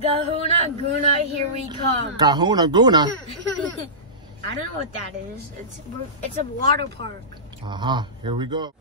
Gahuna Guna, here we come. Kahuna Guna. I don't know what that is. It's it's a water park. Uh huh. Here we go.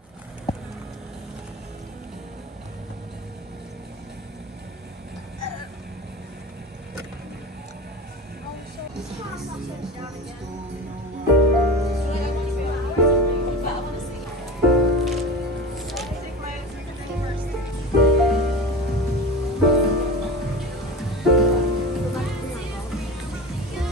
If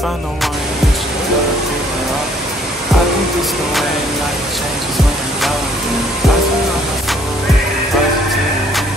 you found the one, you should tell the people up. I think it's the way life changes when you're young. Rising on the floor, positivity.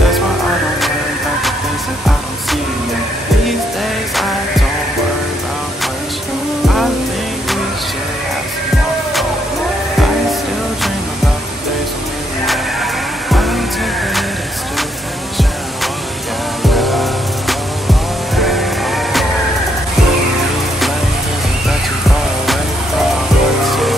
That's why I don't worry about the things that I don't see yet. These days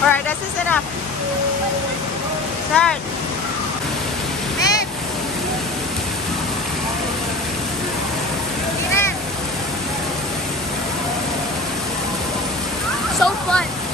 Alright, this is enough. Start. Babe. So fun.